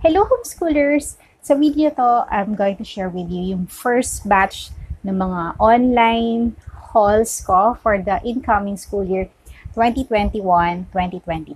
Hello homeschoolers! Sa video to, I'm going to share with you yung first batch ng mga online halls ko for the incoming school year 2021-2022.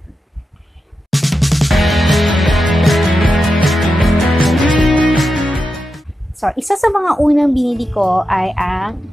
So, isa sa mga unang binili ko ay ang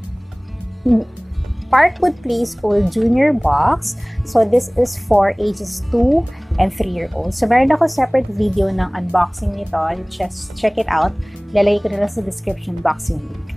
Parkwood Play School Junior Box. So, this is for ages 2 and 3 year old. So, meron ako separate video ng unboxing nito. Just check it out. Lalagay ko na sa description box yung link.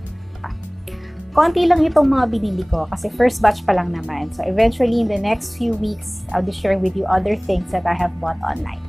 Konti lang itong mga binili ko kasi first batch pa lang naman. So, eventually, in the next few weeks, I'll be sharing with you other things that I have bought online.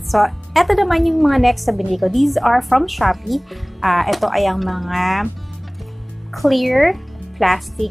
So, eto naman yung mga next na binili ko. These are from Shopee. Uh, ito ay ang mga clear plastic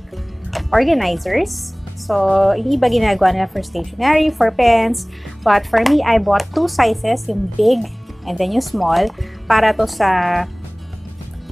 organizers. So, hindi ba ginagawa nila for stationery, for pens. But for me, I bought two sizes, yung big and then yung small, para to sa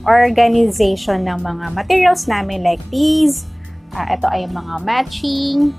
organization ng mga materials namin like these. Uh, ito ay mga matching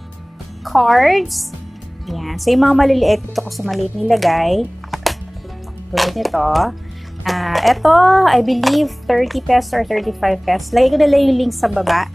cards. Yan. So, yung mga maliliit, ito ko sa maliit nilagay. Tulad nito. Uh, ito, I believe 30 pesos or 35 pesos. Lagay ko na lang yung link sa baba.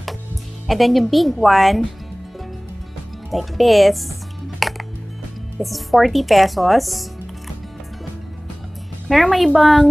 And then yung big one, like this, this is 40 pesos. Meron may ibang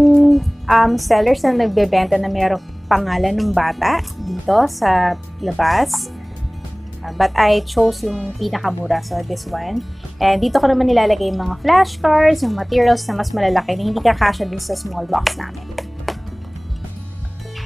um, sellers na nagbebenta na merong pangalan ng bata dito sa labas. Uh, but I chose yung pinakamura, so this one. And dito ko naman nilalagay yung mga flashcards, yung materials na mas malalaki na hindi kakasya din sa small box namin.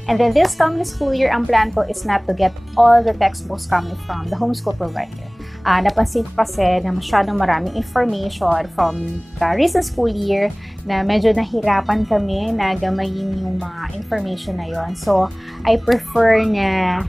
And then this coming school year, ang plan ko is not to get all the textbooks coming from the homeschool provider. Uh, napansin ko kasi na masyadong maraming information from the recent school year na medyo nahirapan kami na gamayin yung mga information na yon. So, I prefer na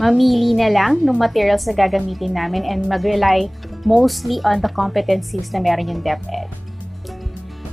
mamili na lang ng materials na gagamitin namin and mag-rely mostly on the competencies na meron yung DepEd.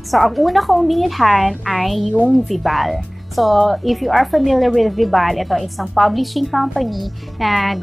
So, ang una kong binilhan ay yung Vibal. So, if you are familiar with Vibal, ito isang publishing company na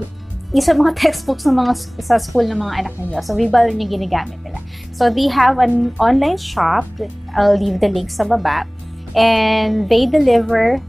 isa mga textbooks ng mga sa school ng mga anak ninyo. So, Vibal rin yung ginagamit nila. So, they have an online shop. I'll leave the link sa baba. And they deliver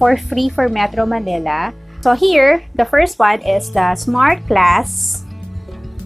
for free for Metro Manila So here, the first one is the Smart Class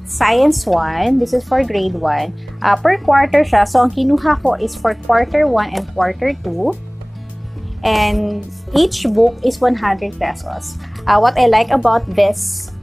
Science 1. This is for grade 1. Uh, per quarter siya. So, ang kinuha ko is for quarter 1 and quarter 2. And each book is 100 pesos. Uh, what I like about this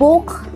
book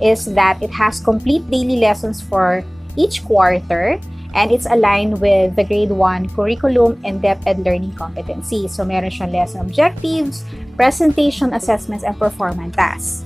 is that it has complete daily lessons for each quarter and it's aligned with the grade 1 curriculum and DepEd learning competency. So, meron siyang lesson objectives, presentation assessments, and performance tasks.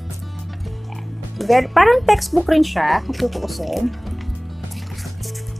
Very, parang textbook rin siya, kung tutuusin.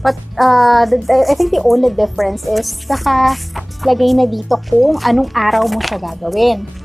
But, uh, the, I think the only difference is nakalagay na dito kung anong araw mo siya gagawin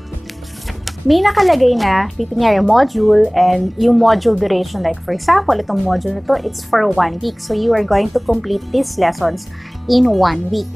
may nakalagay na, dito niya module and yung module duration. Like for example, itong module na to, it's for one week. So you are going to complete these lessons in one week.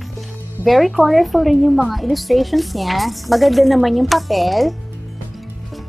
Very colorful rin yung mga illustrations niya. Maganda naman yung papel.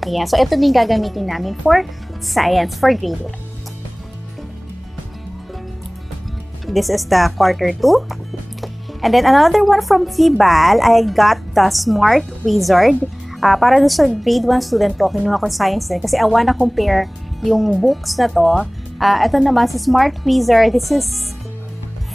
Ayan. So ito din gagamitin namin for science, for grade 1. This is the quarter 2. And then another one from Fibal, I got the Smart Wizard uh, para doon sa grade 1 student ko, kinuha ko science din kasi I wanna compare yung books na to. Uh, ito naman sa Smart Wizard, this is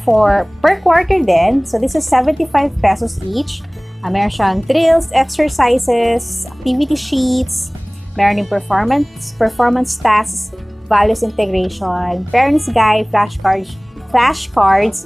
for per quarter din. So this is 75 pesos each. Uh, meron siyang drills, exercises, activity sheets, meron din performance, performance tasks, values integration, parents guide, flashcards, flashcards,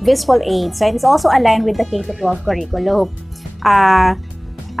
visual aids. So it is also aligned with the K-12 curriculum. Uh,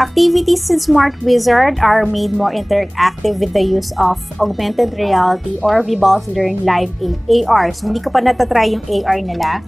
Activities in Smart Wizard are made more interactive with the use of augmented reality or Vibal's Learn Live AR. So, hindi ko pa natatry yung AR nila.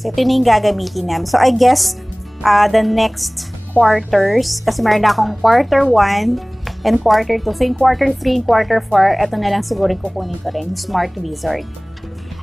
So, ito na yung gagamitin namin. So, I guess, uh, the next quarters, kasi meron na akong quarter 1 and quarter 2. So, yung quarter 3 and quarter 4, ito na lang siguro kukunin ko rin, Smart Wizard.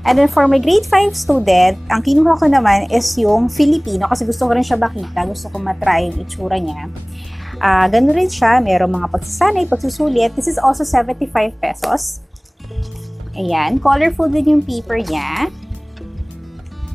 And then for my grade 5 student, ang kinuha ko naman is yung Filipino kasi gusto ko rin siya makita, gusto ko matry yung itsura niya. Uh, ganun rin siya, merong mga pagsasanay, pagsusulit. This is also 75 pesos. Ayan, colorful din yung paper niya.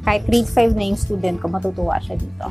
kahit grade 5 na yung student ko, matutuwa siya dito.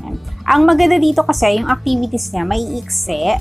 Yan. Ang maganda dito kasi, yung activities niya, may iikse.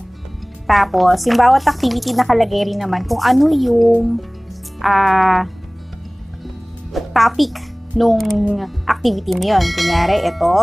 Tapos, yung bawat activity nakalagay rin naman kung ano yung ah topic nung activity na yun. Kunyari, ito,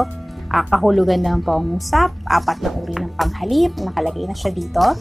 uh, kahulugan ng pangusap, apat na uri ng panghalip, nakalagay na siya dito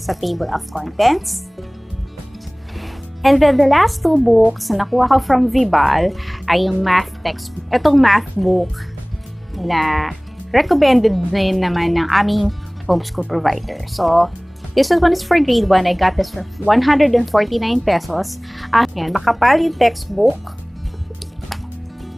sa table of contents. And then the last two books na nakuha ko from Vibal ay yung math textbook. Itong math book na recommended na yun naman ng aming homeschool provider. So, this one is for grade 1. I got this for 149 pesos. Uh, yan, makapal yung textbook.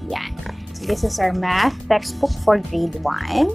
Yan. So, this is our math textbook for grade 1.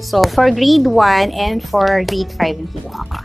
So, for grade 1 and for grade 5 yung kinuha ko.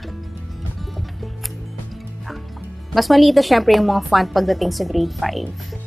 Mas malito syempre yung mga font pagdating sa grade 5.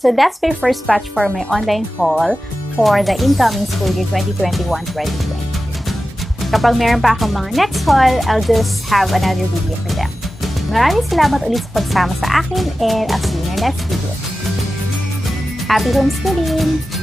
So that's my first batch for my online haul for the incoming school year 2021-2020. Kapag meron pa akong mga next haul, I'll just have another video for them. Maraming salamat ulit sa pagsama sa akin and I'll see you in our next video. Happy homeschooling!